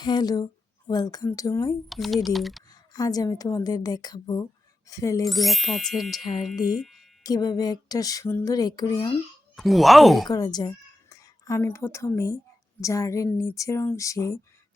Hello welcome to my video আজ আমি তোমাদের দেখাবো ফেলে দেওয়া কাচের ঝাড় দিয়ে কীভাবে একটা সুন্দর অ্যাকোরিয়াম করা যায়। আমি প্রথমে জারের নিচের অংশে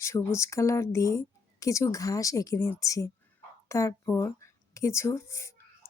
সবুজ কালার দিয়ে কিছু ঘাস এঁকে নিচ্ছি। তারপর কিছু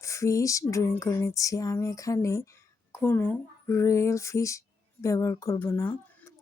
ফিশ ড্রয়িং করে নিচ্ছি। আমি এখানে কোনো রিয়েল ফিশ ব্যবহার করব না।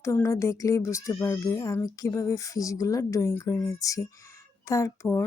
তোমরা দেখলেই বুঝতে পারবে আমি কীভাবে ফিশগুলো ড্রয়িং করে নিচ্ছি। তারপর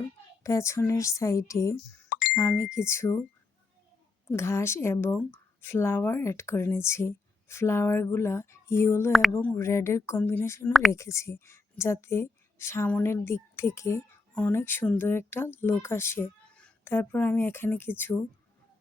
পেছনের সাইডে আমি কিছু ঘাস এবং ফ্লাওয়ার অ্যাড করে নিয়েছি ফ্লাওয়ারগুলা ইয়েলো এবং রেডের কম্বিনেশনও রেখেছি যাতে সামনের দিক থেকে অনেক সুন্দর একটা লোক আসে। তারপর আমি এখানে কিছু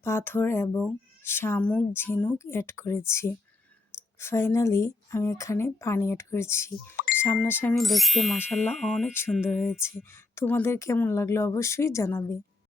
পাথর এবং শামুক, ঝিনুক অ্যাড করেছি। ফাইনালি আমি এখানে পানি অ্যাড করেছি। সামনাসামনি দেখতে মাসাল্লাহ অনেক সুন্দর হয়েছে। তোমাদের কেমন লাগল অবশ্যই জানাবে।